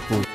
ಬಿಜಾಪುರ್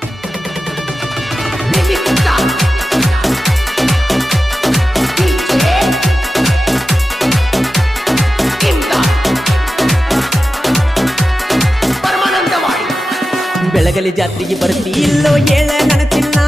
ಬೆಳಗಲಿ ಜಾತ್ರೆಗೆ ಬರ್ತಿ, ಇಲ್ಲೋ ಏಳ ನನ್ನ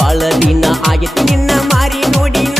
ಬಾಳ ದಿನ ಆಗಿತ್ತು ನಿನ್ನ ಮಾರಿ ನೋಡಿನ.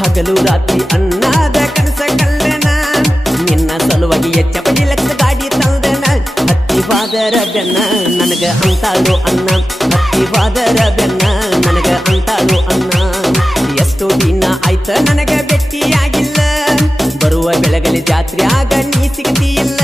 ಹಗಲು ರಾತ್ರಿ ಅನ್ನದ ಕನಸ. ಬಾದರ ಬೆನ್ನ ನನಗ ಅಂತಾಳು ಅನ್ನ. ಬಾದರ ಬೆನ್ನ ನನಗ ಅಂತಾಳು ಅನ್ನ. ಎಷ್ಟೋ ದಿನ ಆಯ್ತ ನನಗ ಭೇಟಿಯಾಗಿಲ್ಲ. ಬರುವ ಬೆಳಗಲಿ ಜಾತ್ರೆ ಆಗ ನೀ ಸಿಗತಿಯಿಲ್ಲ.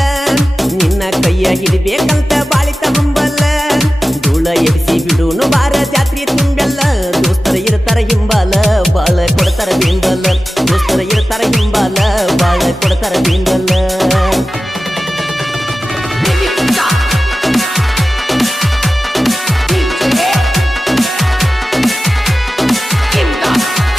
ನಿನ್ನ ಕೈಯ ಹಿಡಿಬೇಕಂತ ಬಾಳಿತ ಹಂಬಲ್ಲ ಧೂಳ ಎಡಿಸಿ ಬಿಡುನು ಬಾರ ಜಾತ್ರೆ ತುಂಬೆಲ್ಲ. ದೋಸ್ತರ ಇರ್ತಾರ ಹಿಂಬಾಲ, ಬಾಳ ಕೊಡ್ತಾರ ಬಿಂಬಲ. ದೋಸ್ತರ ಇರ್ತಾರ ಹಿಂಬಾಲ, ಬಾಳ ಕೊಡ್ತಾರ ಬಿಂಬಲ.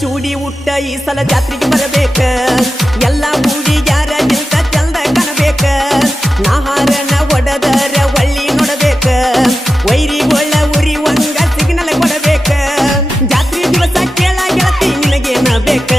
ಚೂಡಿ ಉಟ್ಟ ಈ ಸಲ ಜಾತ್ರೆಗೆ ಬರಬೇಕ? ಎಲ್ಲ ಯಾರ ನಿಂತ ಚಂದ ಕಾಣಬೇಕ? ನಾಹಾರನ ಒಡದರ ಒಳ್ಳಿ ನೋಡಬೇಕ? ವೈರಿ ಒಳ್ಳೆ ಉರಿ ಒಂಗ ಸಿಗ್ನಲ್ ಕೊಡಬೇಕ? ಜಾತ್ರೆ ದಿವಸ ಕೇಳ ಗೆಳತಿ ನಿನಗೇನ ಬೇಕ?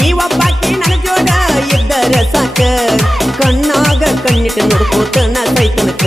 ನೀವೊಬ್ಬಾಕಿ ನನ್ನ ಜೋಡ ಇದ್ದರ ಸಾಕ? ಕಣ್ಣಾಗ ಕಣ್ಣಿಟ್ಟು ನೋಡ್ಕೋತ ನಾ ಸೈತನಕ?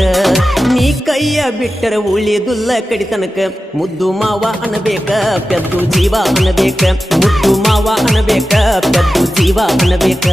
ನೀ ಕೈಯ ಬಿಟ್ಟರೆ ಉಳಿದುಲ್ಲ ಕಡಿತನಕ ಮುದ್ದು ಮಾವ ಅನಬೇಕ ಪೆದ್ದು ಜೀವ ಅನಬೇಕ ಮುದ್ದು ಮಾವ ಅನಬೇಕ ಪೆದ್ದು ಜೀವ ಅನಬೇಕ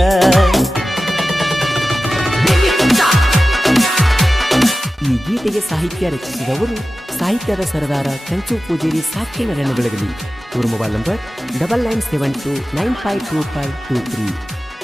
ಈ ಗೀತೆಗೆ ಸಾಹಿತ್ಯ ರಚಿಸಿದವರು ಸಾಹಿತ್ಯದ ಸರದಾರ ಕಂಚು ಪೂಜೇರಿ ಸಾಕ್ಷಿ ರನ್ನ ಬೆಳಗಲಿ. ಇವ್ರ mobile number double nine seven two nine five two five two three.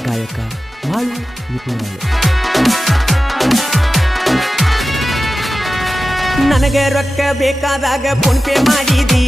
ಗಾಯಕ ಮಾಳು ನಿಪುಣಾಳು ನನಗ ರೊಕ್ಕ ಬೇಕಾದಾಗ ಫೋನ್ ಪೇ ಮಾಡಿದಿ.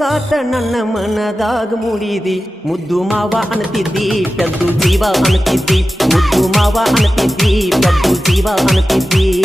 ವರಸಾತ ನನ್ನ ಮನದಾಗ ಮೂಡಿದಿ. ಮುದ್ದು ಮಾವ ಅನ್ತಿದ್ದಿ ಪೆದ್ದು ಜೀವ ಅನ್ತಿದ್ದಿ. ಮುದ್ದು ಮಾವ ಅನ್ತಿದ್ದಿ ಪೆದ್ದು ಜೀವ ಅನತಿದ್ದಿ.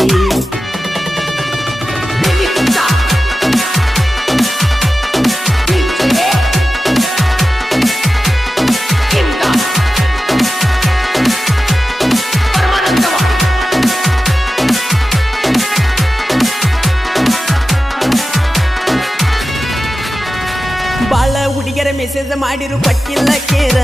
ಬಾಳ ಹುಡುಗಿಯರ ಮೆಸೇಜ್ ಮಾಡಿರು ಪಟ್ಟಿಲ್ಲ ಕೇರ.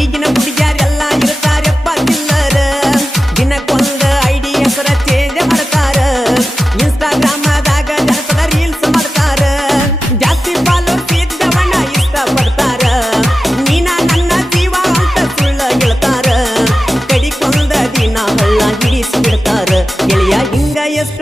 ಈಗಿನ ಹುಡುಗಿಯರೆಲ್ಲ ಇರ್ತಾರಪ್ಪ ಚಿಲ್ಲರ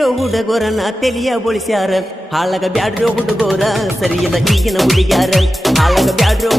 ಹುಡುಗೋರನ್ನ ಹುಡುಗರನ್ನ ತೆಲಿಯ ಬೋಳಿಸ್ಯಾರ ಹಾಳಾಗ ಬ್ಯಾಡ್ರೋ ಹುಡುಗೋರ ಸರಿಯಿಲ್ಲ ಈಗಿನ ಹುಡುಗ್ಯಾರ. ಹಾಳಾಗ ಬ್ಯಾಡ್ರೋ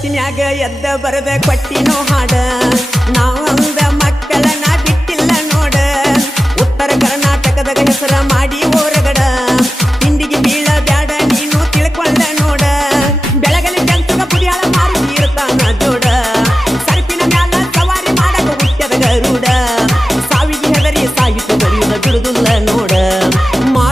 ಸರ್ವತಿನ್ಯಾಗ ಎದ್ದ ಬರದ ಕೊಟ್ಟಿನೋ ಹಾಡ. ನಾವಂದ ಮಕ್ಕಳನ್ನ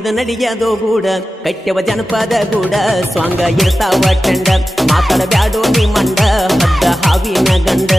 ಹಾಡ್ಯನ ನಡಿಯದು ಗೂಡ. ಕಟ್ಟೆವ ಜನಪದ ಗೂಡ. ಸ್ವಾಂಗ ಇರ್ತಾವ ಚಂಡ. ಮಾತಾಡ ಬ್ಯಾಡೋ ನೀ ಮಂಡ. ಹದ್ದ ಹಾವಿನ ಗಂಡ.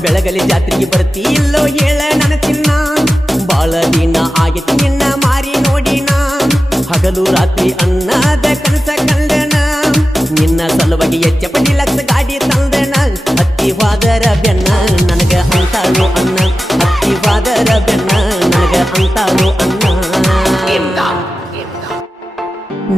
ಬೆಳಗಲಿ ಜಾತ್ರೆಗೆ ಬರ್ತಿ ಇಲ್ಲೋ ಹೇಳ ನನ್ನ ಚಿನ್ನ. ಬಾಳ ದಿನ ಆಗೈತಿ ನಿನ್ನ ಮಾರಿ ನೋಡಿನ. ಹಗಲು ರಾತ್ರಿ ಅನ್ನದ ಕನಸ ಕಂಡನ. ನಿನ್ನ ಸಲುವಾಗಿ ಎಚ್ಚ ಪಡಿ ಲಕ್ಷ ಗಾಡಿ ತಂದಣ ಹತ್ತಿ ವಾದರ ಬೆನ್ನ ನನಗ ಅಂತಾಳು ಅನ್ನ. ಹತ್ತಿ ವಾದರ ಬೆನ್ನ ನನಗ ಅಂತಾಳು ಅನ್ನ.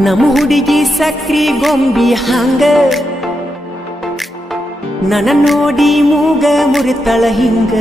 ನಮ್ಮ ಹುಡುಗಿ ಸಕ್ರಿ ಗೊಂಬಿ ಹಂಗ. ನನ್ನ ನೋಡಿ ಮೂಗ ಮುರಿತಳ ಹಿಂಗ.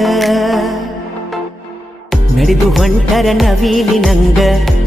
ನಡೆದು ಹೊಂಟರ ನವೀಲಿನಂಗ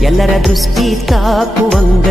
ಎಲ್ಲರ ದೃಷ್ಟಿ ತಾಕುವಂಗ,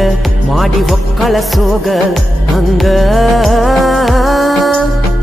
ಮಾಡಿ ಒಕ್ಕಳ ಸೋಗ ಹಂಗ.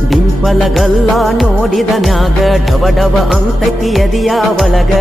ಡಿಂಪಲಗಲ್ಲ ನೋಡಿದ ಮ್ಯಾಗ ಡವ ಡವ ಅಂತೈತಿ ಎದಿಯ ಒಳಗ,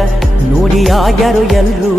ನೋಡಿ ಆಗ್ಯಾರು ಎಲ್ರು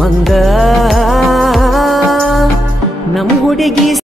ಮಂಗ. ನಮ್ ಹುಡುಗಿ